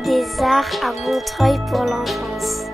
des arts à Montreuil pour l'enfance.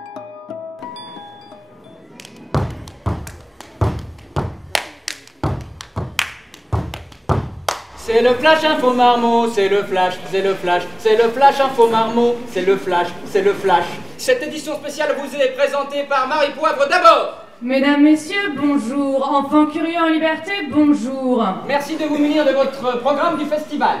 C'est le flash info marmot, c'est le flash, c'est le flash, c'est le flash info marmot, c'est le flash, c'est le flash. Cette édition spéciale vous est présentée par Marie Poivre d'abord. Mesdames, Messieurs, bonjour. Enfants curieux en liberté, bonjour. Merci de vous munir de votre programme du festival.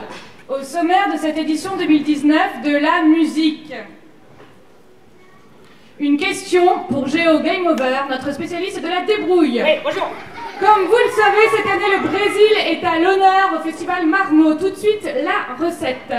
Au sommaire de cette édition 2019 de la musique. Une question pour Géo Game Over, notre spécialiste de la débrouille. Oui, bonjour. Comme vous le savez, cette année, le Brésil est à l'honneur au festival Marmot. Tout de suite, la recette.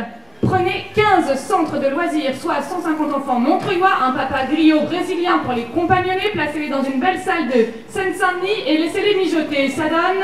Prenez 15 centres de loisirs, soit 150 enfants montreuillois, un papa griot brésilien pour les compagnonner, placez-les dans une belle salle de Seine-Saint-Denis et laissez-les mijoter. Ça donne...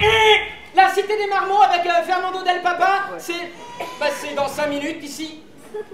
Et la cité des marmots avec euh, Fernando Del Papa, c'est passé dans 5 minutes ici.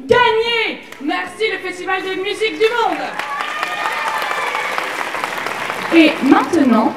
Gagné Merci le Festival de musique du monde Et maintenant,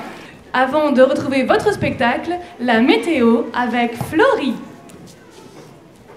avant de retrouver votre spectacle, la météo avec Florie.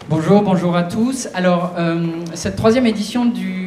Bonjour, bonjour à tous. Alors, euh, cette troisième édition du,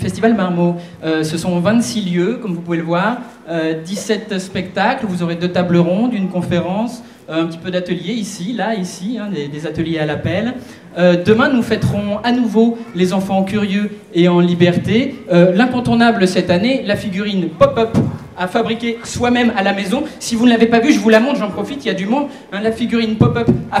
Festival Marmot, euh, ce sont 26 lieux, comme vous pouvez le voir, euh, 17 spectacles, vous aurez deux tables rondes, une conférence, euh, un petit peu d'ateliers ici, là, ici, hein, des, ateliers à l'appel. Euh, demain, nous fêterons à nouveau les enfants curieux et en liberté. Euh, L'incontournable cette année, la figurine pop-up à fabriquer soi-même à la maison. Si vous ne l'avez pas vue, je vous la montre, j'en profite, il y a du monde. Hein, la figurine pop-up à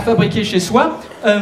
fabriquer chez soi. Euh,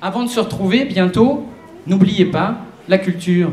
avant de se retrouver bientôt, n'oubliez pas, la culture,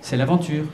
c'est l'aventure.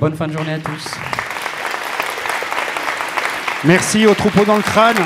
Bonne fin de journée à tous. Merci au troupeau dans le crâne.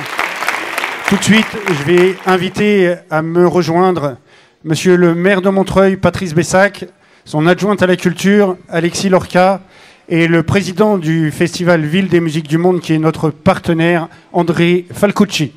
Tout de suite, je vais inviter à me rejoindre Monsieur le maire de Montreuil, Patrice Bessac, son adjointe à la culture, Alexis Lorca, et le président du Festival Ville des musiques du monde, qui est notre partenaire, André Falcucci.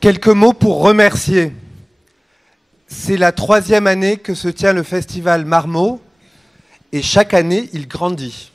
Quelques mots pour remercier. C'est la troisième année que se tient le festival Marmot et chaque année il grandit.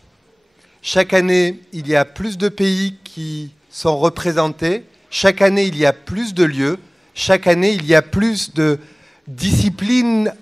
Chaque année il y a plus de pays qui sont représentés, chaque année il y a plus de lieux, chaque année il y a plus de disciplines,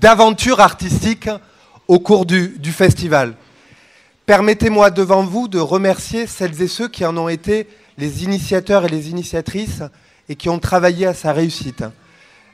d'aventures artistiques au cours du, festival. Permettez-moi devant vous de remercier celles et ceux qui en ont été les initiateurs et les initiatrices et qui ont travaillé à sa réussite.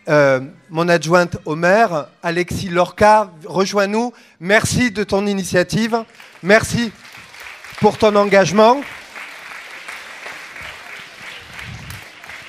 Euh, mon adjointe au maire, Alexis Lorca, rejoins-nous. Merci de ton initiative. Merci pour ton engagement.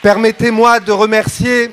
Permettez-moi de remercier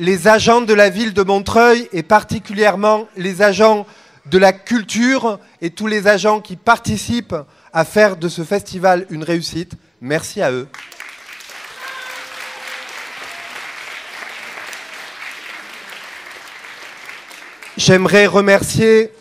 les agents de la ville de Montreuil et particulièrement les agents de la culture et tous les agents qui participent à faire de ce festival une réussite. Merci à eux. J'aimerais remercier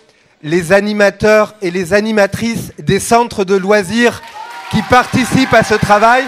les animateurs et les animatrices des centres de loisirs qui participent à ce travail.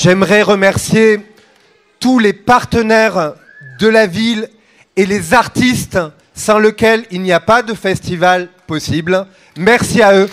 J'aimerais remercier tous les partenaires de la ville et les artistes sans lesquels il n'y a pas de festival possible. Merci à eux.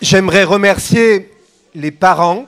J'aimerais remercier les parents,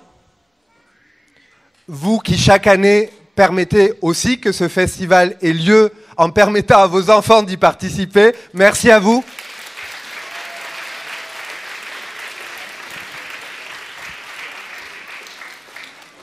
vous qui chaque année permettez aussi que ce festival ait lieu en permettant à vos enfants d'y participer. Merci à vous.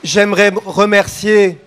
J'aimerais remercier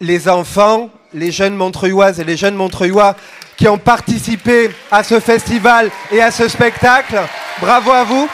les enfants, les jeunes montreuilloises et les jeunes montreuillois qui ont participé à ce festival et à ce spectacle. Bravo à vous.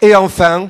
Et enfin,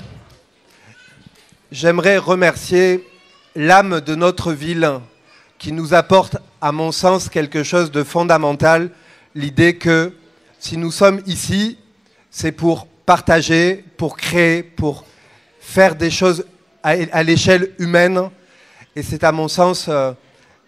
j'aimerais remercier l'âme de notre ville qui nous apporte, à mon sens, quelque chose de fondamental, l'idée que si nous sommes ici, c'est pour partager, pour créer, pour faire des choses à, l'échelle humaine. Et c'est à mon sens euh,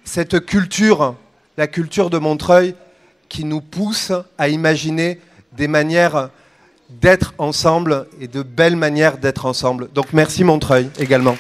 cette culture, la culture de Montreuil, qui nous pousse à imaginer des manières d'être ensemble et de belles manières d'être ensemble. Donc merci Montreuil également.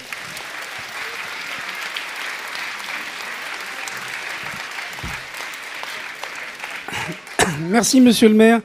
Merci Monsieur le maire.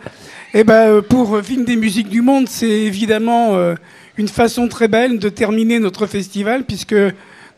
Eh ben, euh, pour Film des musiques du monde, c'est évidemment euh, une façon très belle de terminer notre festival, puisque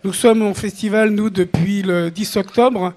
nous sommes au festival, nous, depuis le 10 octobre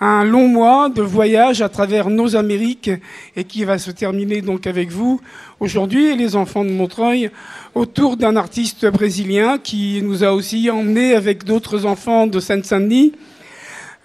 un long mois de voyage à travers nos Amériques et qui va se terminer donc avec vous aujourd'hui les enfants de Montreuil autour d'un artiste brésilien qui nous a aussi emmenés avec d'autres enfants de Seine-Saint-Denis.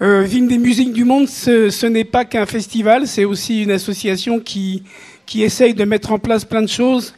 Euh, Ville des musiques du monde, ce, ce n'est pas qu'un festival, c'est aussi une association qui, qui essaye de mettre en place plein de choses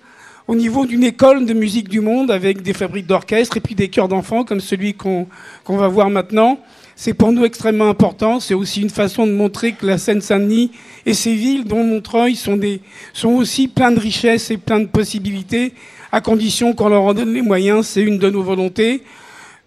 au niveau d'une école de musique du monde avec des fabriques d'orchestre et puis des chœurs d'enfants comme celui qu'on va voir maintenant. C'est pour nous extrêmement important. C'est aussi une façon de montrer que la Seine-Saint-Denis et ces villes, dont Montreuil, sont, des, sont aussi plein de richesses et plein de possibilités, à condition qu'on leur en donne les moyens. C'est une de nos volontés.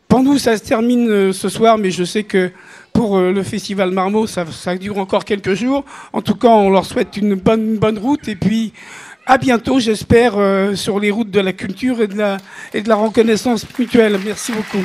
Pour nous, ça se termine euh, ce soir, mais je sais que pour euh, le festival Marmot, ça, dure encore quelques jours. En tout cas, on leur souhaite une bonne, bonne route et puis à bientôt, j'espère, euh, sur les routes de la culture et de la, et de la reconnaissance mutuelle. Merci beaucoup.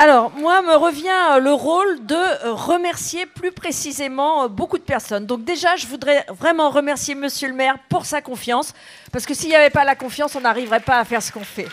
Alors, moi, me revient euh, le rôle de euh, remercier plus précisément euh, beaucoup de personnes. Donc déjà, je voudrais vraiment remercier Monsieur le maire pour sa confiance, parce que s'il n'y avait pas la confiance, on n'arriverait pas à faire ce qu'on fait.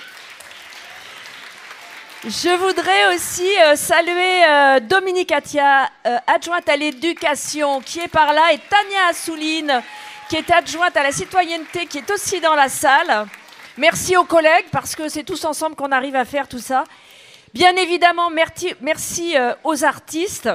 Je voudrais aussi saluer Dominique Atia, adjointe à l'éducation, qui est par là, et Tania Assouline, qui est adjointe à la citoyenneté, qui est aussi dans la salle. Merci aux collègues, parce que c'est tous ensemble qu'on arrive à faire tout ça. Bien évidemment, merci, euh, aux artistes,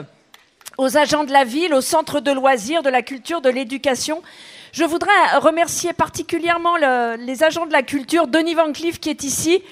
aux agents de la ville, aux centres de loisirs, de la culture, de l'éducation. Je voudrais remercier particulièrement les agents de la culture, Denis Van Cleef qui est ici,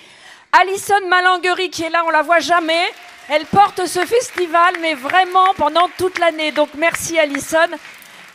Alison Malanguerie qui est là, on la voit jamais. Elle porte ce festival, mais vraiment pendant toute l'année. Donc merci Alison.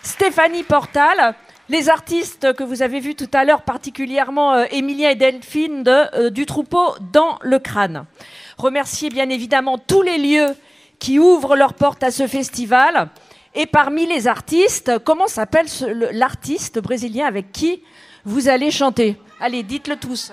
Stéphanie Portal, les artistes que vous avez vus tout à l'heure, particulièrement euh, Emilia et Delphine euh, du troupeau dans le crâne. Remercier bien évidemment tous les lieux qui ouvrent leurs portes à ce festival. Et parmi les artistes, comment s'appelle l'artiste brésilien avec qui vous allez chanter? Allez, dites-le tous.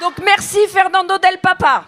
Donc merci Fernando del Papa.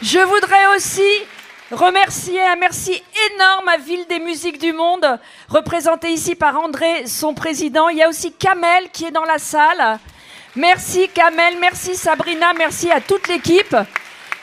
Je voudrais aussi Remercier un merci énorme à Ville des musiques du monde, représenté ici par André, son président. Il y a aussi Kamel qui est dans la salle. Merci Kamel, merci Sabrina, merci à toute l'équipe.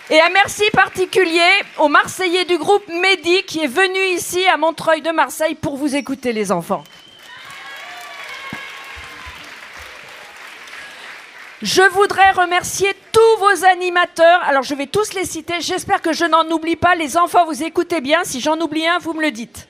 Et un merci particulier aux Marseillais du groupe Mehdi qui est venu ici à Montreuil de Marseille pour vous écouter les enfants. Je voudrais remercier tous vos animateurs. Alors, je vais tous les citer. J'espère que je n'en oublie pas. Les enfants, vous écoutez bien. Si j'en oublie un, vous me le dites.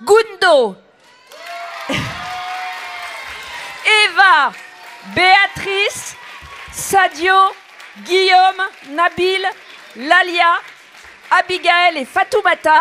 Gundo. Eva. Béatrice. Sadio. Guillaume. Nabil. Lalia. Abigail et Fatoumata.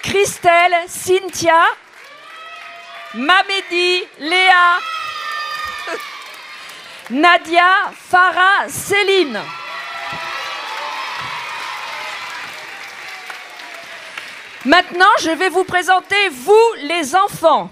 Christelle. Cynthia. Mamedi. Léa. Nadia, Farah, Céline. Maintenant, je vais vous présenter, vous, les enfants.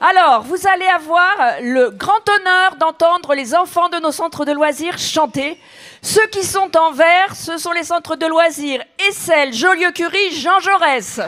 Alors, vous allez avoir le grand honneur d'entendre les enfants de nos centres de loisirs chanter. Ceux qui sont en vert, ce sont les centres de loisirs Essel, Joliot-Curie, Jean Jaurès.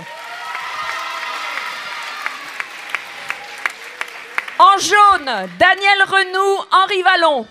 En jaune, Daniel Renou, Henri Vallon.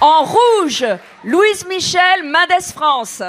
En rouge, Louise Michel, Mendes France.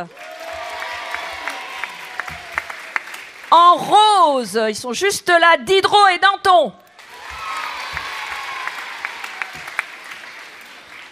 En rose, ils sont juste là, Diderot et Danton.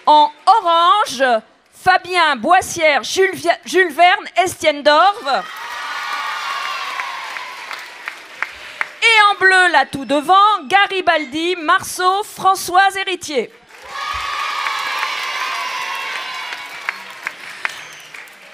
En orange, Fabien Boissière, Jules, Verne, Estienne Dorve. bleu là tout devant, Garibaldi, Marceau, Françoise Héritier.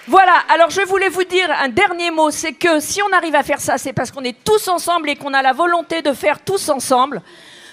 Voilà, alors je voulais vous dire un dernier mot, c'est que si on arrive à faire ça, c'est parce qu'on est tous ensemble et qu'on a la volonté de faire tous ensemble.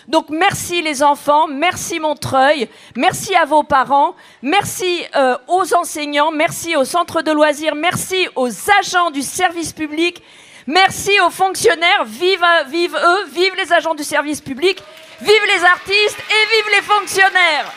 Donc merci les enfants, merci Montreuil, merci à vos parents, merci euh, aux enseignants, merci aux centres de loisirs, merci aux agents du service public merci aux fonctionnaires, vive, eux, vive les agents du service public, vive les artistes et vive les fonctionnaires.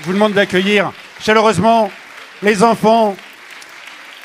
Je vous demande d'accueillir chaleureusement les enfants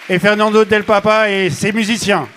et Fernando Del Papa et ses musiciens.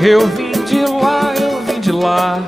Eu vim de lá, eu vim de lá,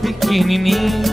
pequenininho.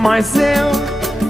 Mas eu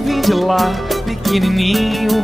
vim de lá, pequenininho.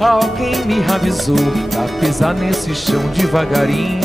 Alguém me avisou pra pisar nesse chão devagarinho.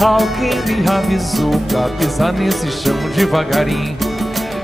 Alguém me avisou pra pisar nesse chão devagarinho.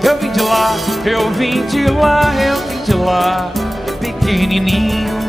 Eu vim de lá, eu vim de lá, eu vim de lá, pequenininho.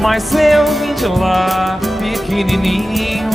Mas eu vim de lá, pequenininho.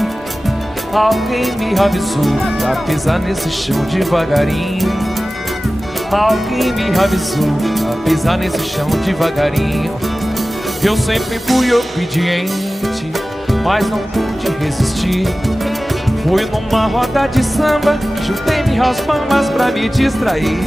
Alguém me avisou pra pisar nesse chão devagarinho. Alguém me avisou pra pisar nesse chão devagarinho. Eu sempre fui obediente, mas não pude resistir. Fui numa roda de samba, juntei minhas palmas pra me distrair.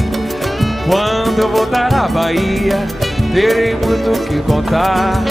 Quando eu voltar à Bahia, terei muito o que contar.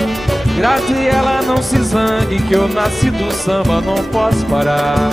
Graziela, não se zangue, que eu nasci do samba, não posso parar.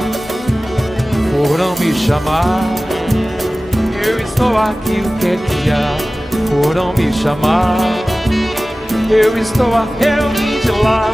Foram me chamar, eu estou aqui, o que é que há? Foram me chamar, eu estou aqui, eu vim de lá,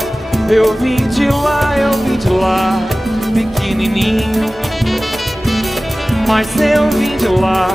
eu vim de lá, eu vim de lá, pequenininho. Mas eu vim de lá,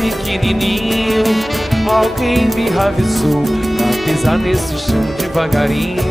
pequenininho. Alguém me avisou pra pisar nesse chão devagarinho.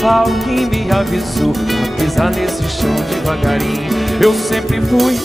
Alguém me avisou pra pisar nesse chão devagarinho. Eu sempre fui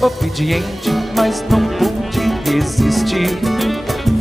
obediente, mas não pude resistir.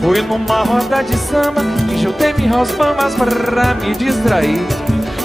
Fui numa roda de samba e juntei minhas palmas pra me distrair.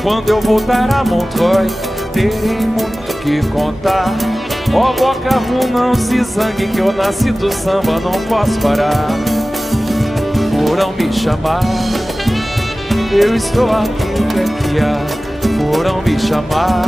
Quando eu voltar a Montreuil, terei muito que contar. Ó oh, boca rum, não se zangue que eu nasci do samba, não posso parar. Foram me chamar, eu estou aqui, o que é que há? Foram me chamar,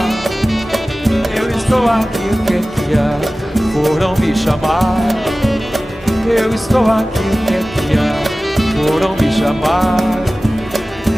eu estou aqui, o que é que há? Foram me chamar, eu estou aqui, o que é que há? Foram me chamar,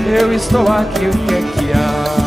eu estou aqui, o que é que há?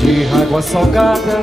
De água salgada,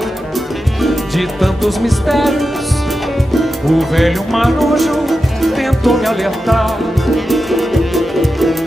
de tantos mistérios. O velho marujo tentou me alertar.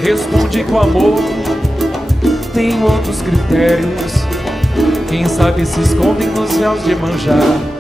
responde com amor. Tem outros critérios, quem sabe se escondem nos véus de manjar.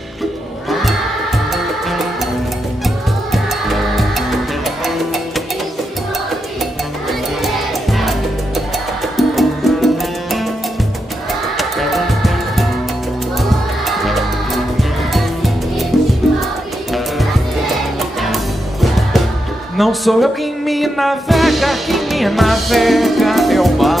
Sou eu quem me navega, quem me navega é o mar.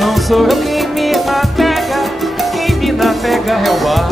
Não sou eu quem me navega, quem me navega é o mar.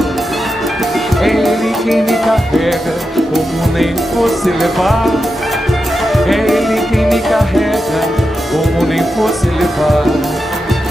Ele quem me carrega, como nem fosse levar. Ele quem me carrega, como nem fosse levar.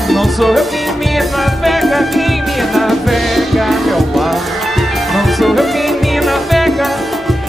Não sou eu quem me navega, quem me navega é o mar. Não sou eu quem me navega,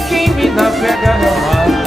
quem me navega é o mar.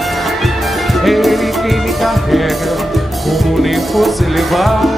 Quem me carrega, como nem fosse levar.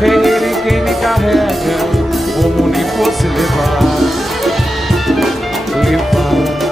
É ele quem me carrega, como nem fosse. Levar, levar,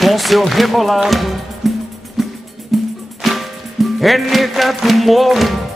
com seu rebolado é nega do morro.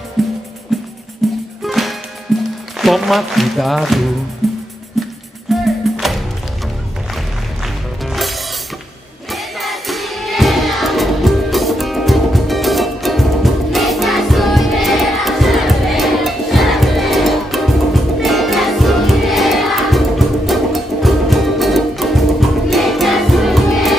Toma cuidado.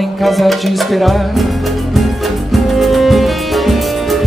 Em casa te esperar.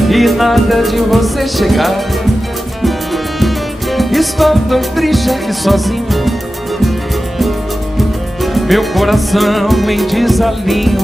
E nada de você chegar. Estou tão triste aqui sozinho. Meu coração em desalinho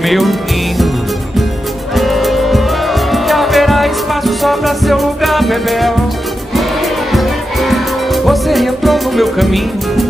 Meu ninho. E haverá espaço só pra seu lugar, Bebel Você entrou no meu caminho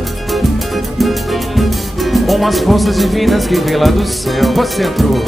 com as forças divinas que vem lá do céu. Você entrou,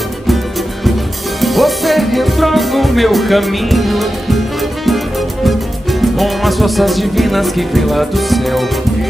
você entrou no meu caminho. Com as forças divinas que vem lá do céu.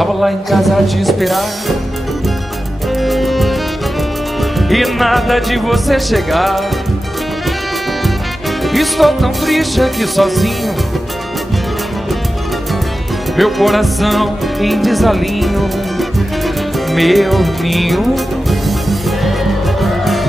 Horas a te esperar. E nada de você chegar. Estou tão triste aqui sozinho. Meu coração em desalinho. Meu ninho.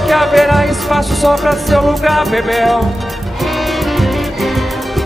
Que haverá espaço só pra seu lugar, Bebel.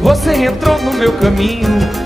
Você entrou no meu caminho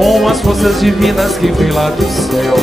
com as forças divinas que vem lá do céu.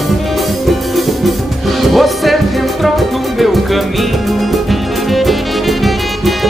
Você entrou no meu caminho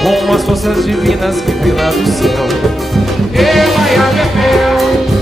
com as forças divinas que vem lá do céu. Ela é a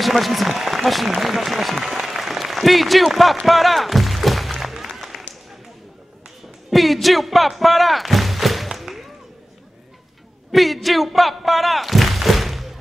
Baixinho, baixinho, baixinho, baixinho, baixinho. Pediu pra parar. Pediu pra parar. Pediu pra parar.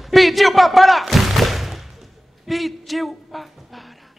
Pediu pra parar. Pediu pra parar.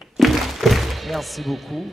Merci beaucoup.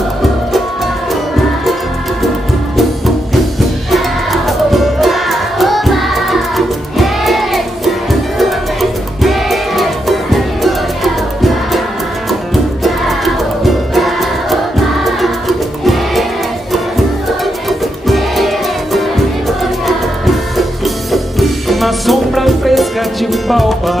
Sombra fresca de um baobá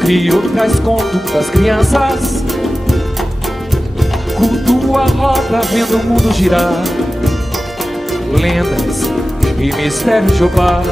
Criou traz conto pras crianças. Cultua a roda vendo o mundo girar. Lendas e mistérios Jobá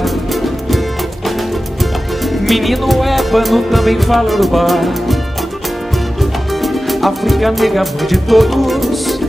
Menino ébano também fala urubá África nega mãe de todos.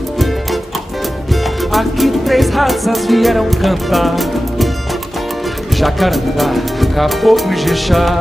Aqui três raças vieram cantar Jacarandá, Caboclo Jexá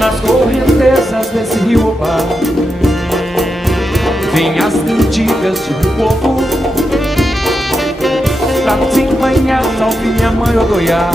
Nas correntezas desse rio Obá Vem as cantigas de um minha mãe Odoiá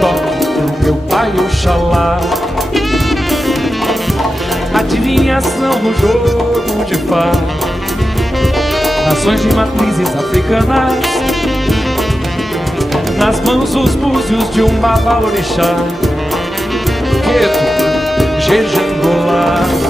Toque pro meu pai Oxalá. Adivinhação no jogo de Fá Nações de matrizes africanas. Nas mãos os búzios de um babalorixá. Queto, Jejangolá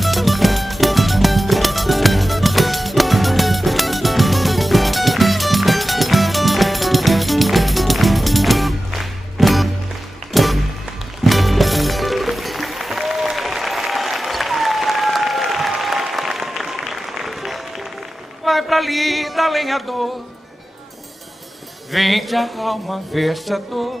alma vexador,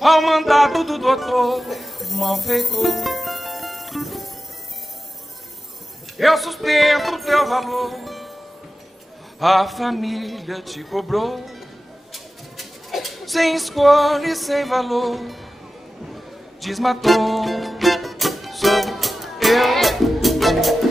ao mandado do doutor malfeitor. Eu sustento o teu valor, a família te cobrou, sem escolha e sem valor, desmatou. Sou eu.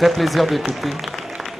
Très plaisir d'écouter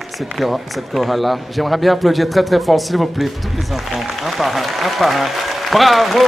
cette, chora- cette chorale-là. J'aimerais bien applaudir très très fort, s'il vous plaît, tous les enfants, un par un, un par un. Bravo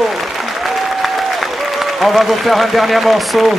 On va vous faire un dernier morceau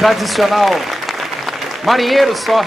traditionnel. Marinheiro só.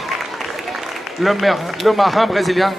Le, le marin brésilien.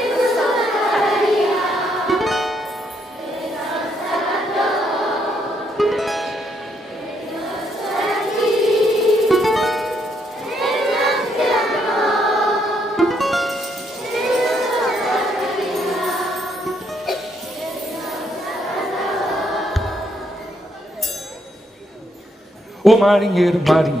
O marinheiro, marinheiro,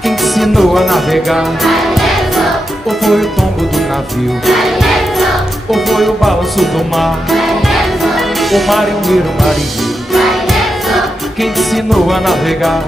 que ensinou a navegar. Ou foi o tombo do navio, ou foi o balanço do mar. O marinheiro, marinheiro, que ensinou a navegar.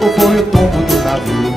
Ou foi o tombo do navio,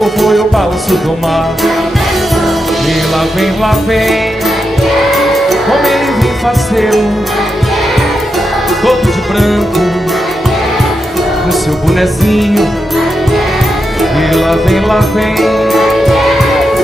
ou foi o balanço do mar. E lá vem, lá vem, como ele vem faceiro. Todo de branco, com seu bonezinho. E lá vem, lá vem,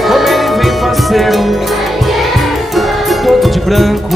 como ele vem faceiro, todo de branco,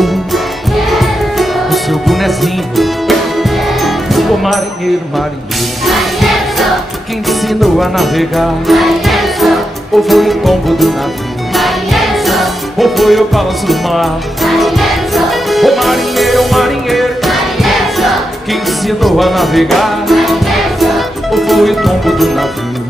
com seu bonezinho. O marinheiro, marinheiro, que ensinou a navegar, ou foi o tombo do navio, ou foi o balanço do mar. O marinheiro, o marinheiro ensinou a navegar. Ou foi o tombo do navio.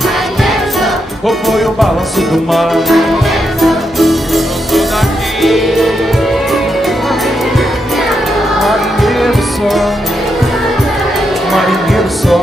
Ou foi o balanço do mar. Não sou daqui. Marinheiro só. Marinheiro só.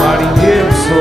Marinheiro só.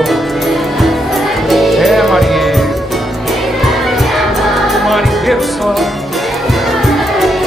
É marinheiro. Marinheiro só.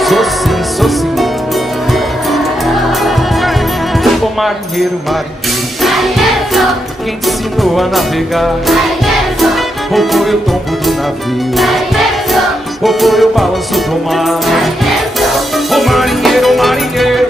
Sou sim, sou sim O marinheiro, marinheiro. Quem te ensinou a navegar? Ou foi o tombo do navio. Ou foi o balanço do mar. O marinheiro, marinheiro.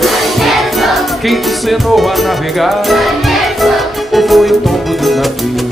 Quem te ensinou a navegar? Ou foi o tombo do navio.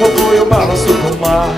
Ou foi o balanço do mar.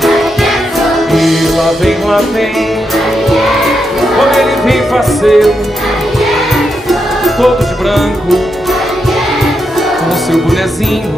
E lá vem, lá vem. Como ele vem faceiro todo de branco, com seu bonezinho.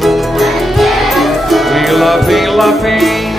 E lá vem, lá vem,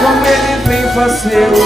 como ele vem faceiro,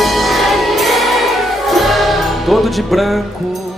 todo de branco,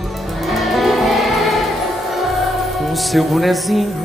com seu bonezinho.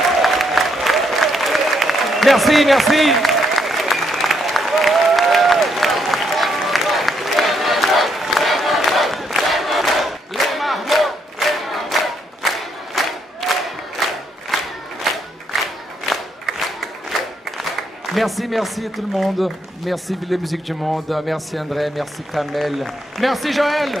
Merci, merci tout le monde. Merci Ville Musique du Monde. Merci André, merci Kamel. Merci Joël.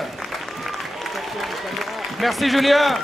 Merci Julien.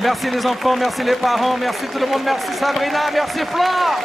Merci les enfants, merci les parents, merci tout le monde, merci Sabrina, merci Flore.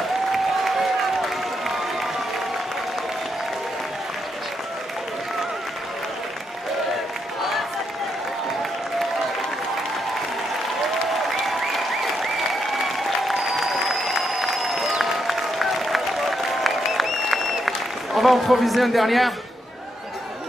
Dernière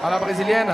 à la brésilienne.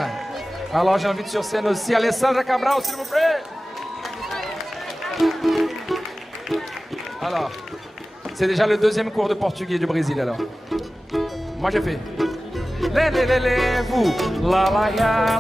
Alors j'invite sur scène aussi Alessandra Cabral, s'il vous plaît. Alors, c'est déjà le deuxième cours de portugais du Brésil alors. Moi j'ai fait. Vous. La la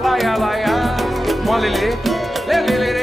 la ya la ya. Moi. La la la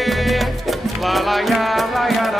ya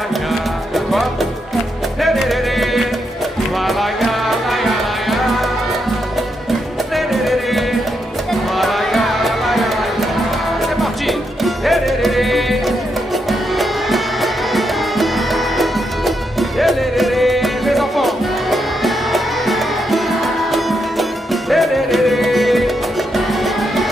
la ya.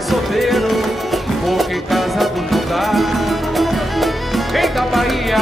Janeiro, porque casado não dá. Vem da Bahia,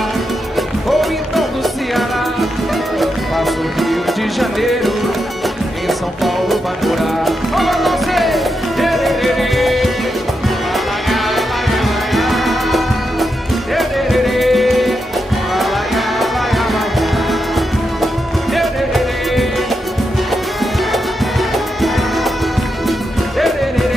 ou então do Ceará, passa o Rio de Janeiro, em São Paulo vai morar.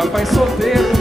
Rapaz solteiro,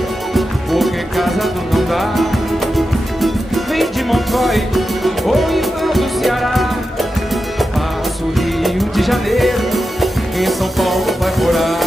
porque casado não dá. Vem de Montreux ou então do Ceará. Passa o Rio de Janeiro, em São Paulo vai morar.